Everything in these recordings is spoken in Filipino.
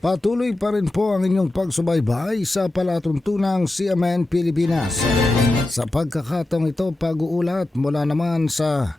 Patuloy pa rin po ang inyong pagsubaybay sa palatuntunang CMN Pilipinas. Sa pagkakataong ito, pag-uulat mula naman sa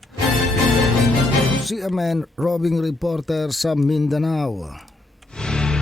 CMN Roving Reporter sa Mindanao.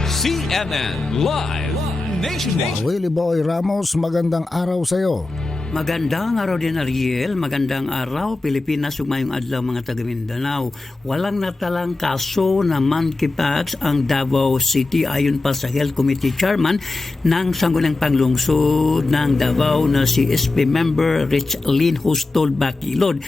CNN Live Nationwide. Willie Boy Ramos, magandang araw sa iyo. Magandang araw din Ariel, magandang araw Pilipinas, sumayong adlaw mga taga Mindanao. Walang natalang kaso na monkeypox ang Davao City ayon pa sa Health Committee Chairman ng Sanggunang Panglungsod ng Davao na si SP member Rich Lynn Hustol Bakilod.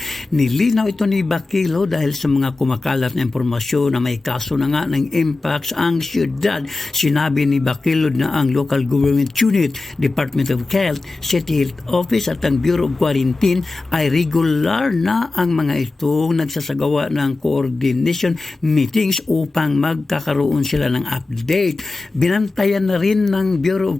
Nilinaw ito ni Bakilod dahil sa mga kumakalat na impormasyon na may kaso na nga ng impacts ang syudad. Sinabi ni Bakilod na ang local government unit, Department of Health, City Health Office at ang Bureau of Quarantine ay regular na ang mga ito nagsasagawa ng coordination meetings upang magkakaroon sila ng update. Binantayan na rin ng Bureau of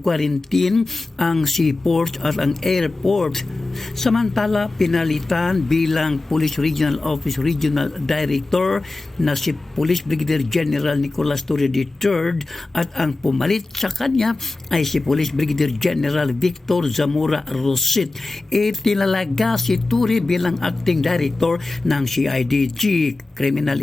Quarantine ang seaports at ang airports. Samantala, pinalitan bilang Police Regional Office Regional Director na si Police Brigadier General Nicolas Torre III at ang pumalit sa kanya ay si Police Brigadier General Victor Zamora Rosit. Itinalaga si Turi bilang acting director ng CIDG, Criminal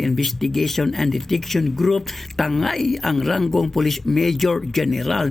Investigation and Detection Group, tangay ang ranggong Police Major General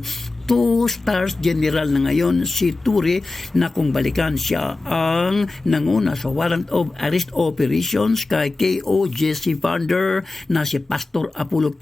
two stars general na ngayon si Turi na kung balikan siya ang nanguna sa warrant of arrest operations kay KO Jesse Vander na si Pastor Apollo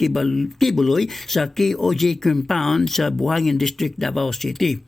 Kibuloy sa KOJ compound sa Buhangin District, Davao City.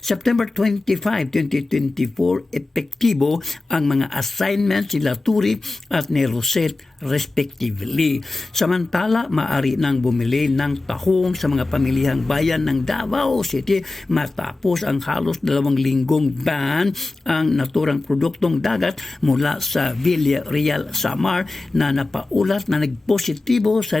September 25, 2024, epektibo ang mga assignments sila Turi at ni Rosette respectively. Samantala, maari nang bumili ng tahong sa mga pamilihang bayan ng Davao City matapos ang halos dalawang linggong ban ang naturang produktong dagat mula sa Villarreal, Samar na napaulat na nagpositibo sa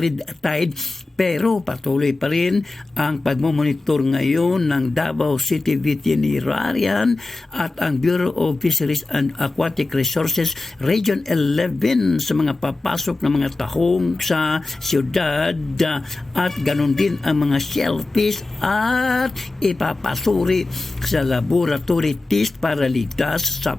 red tide pero patuloy pa rin ang pagmomonitor ngayon ng Davao City Veterinarian at ang Bureau of Fisheries and Aquatic Resources Region 11 sa mga papasok na mga tahong sa siyudad uh, at ganun din ang mga shellfish at ipapasuri sa laboratory test para ligtas sa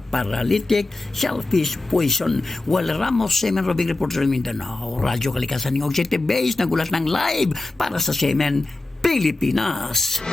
paralytic shellfish poison. Wal Ramos, Semen Robing Reporter ng Mindanao, Radyo Kalikasan ng Objective Base, nagulat ng live para sa Semen Pilipinas.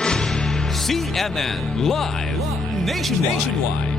CNN Live Nationwide.